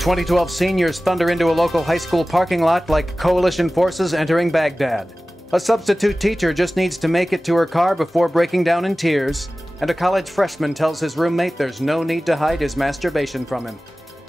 2012 seniors thunder into a local high school parking lot like coalition forces entering Baghdad. A substitute teacher just needs to make it to her car before breaking down in tears. And a college freshman tells his roommate there's no need to hide his masturbation from him.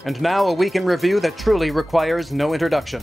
And now a week in review that truly requires no introduction.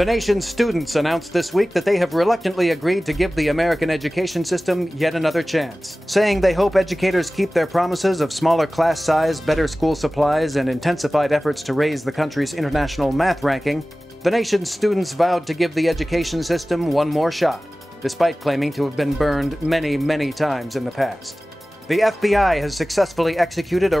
The nation's students announced this week that they have reluctantly agreed to give the American education system yet another chance, saying they hope educators keep their promises of smaller class size, better school supplies, and intensified efforts to raise the country's international math ranking. The nation's students vowed to give the education system one more shot, despite claiming to have been burned many, many times in the past. The FBI has successfully executed a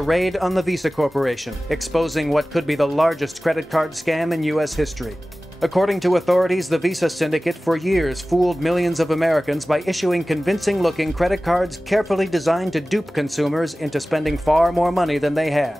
raid on the Visa Corporation, exposing what could be the largest credit card scam in U.S. history. According to authorities, the Visa syndicate for years fooled millions of Americans by issuing convincing looking credit cards carefully designed to dupe consumers into spending far more money than they had.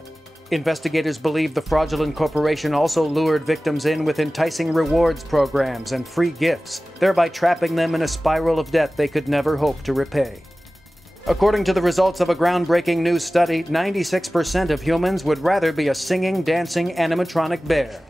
Investigators believe the fraudulent corporation also lured victims in with enticing rewards programs and free gifts, thereby trapping them in a spiral of debt they could never hope to repay. According to the results of a groundbreaking new study, 96% of humans would rather be a singing, dancing animatronic bear.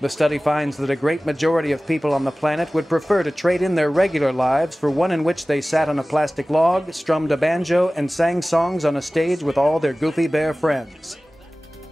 The study finds that a great majority of people on the planet would prefer to trade in their regular lives for one in which they sat on a plastic log, strummed a banjo, and sang songs on a stage with all their goofy bear friends.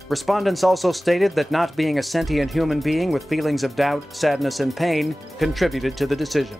Respondents also stated that not being a sentient human being with feelings of doubt, sadness, and pain contributed to the decision.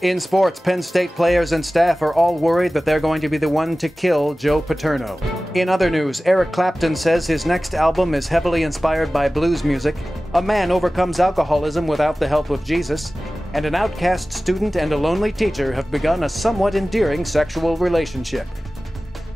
In sports, Penn State players and staff are all worried that they're going to be the one to kill Joe Paterno. In other news, Eric Clapton says his next album is heavily inspired by blues music, a man overcomes alcoholism without the help of Jesus, and an outcast student and a lonely teacher have begun a somewhat endearing sexual relationship.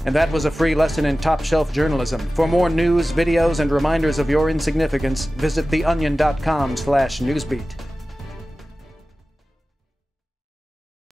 And that was a free lesson in top shelf journalism. For more news, videos, and reminders of your insignificance, visit theonion.com slash newsbeat.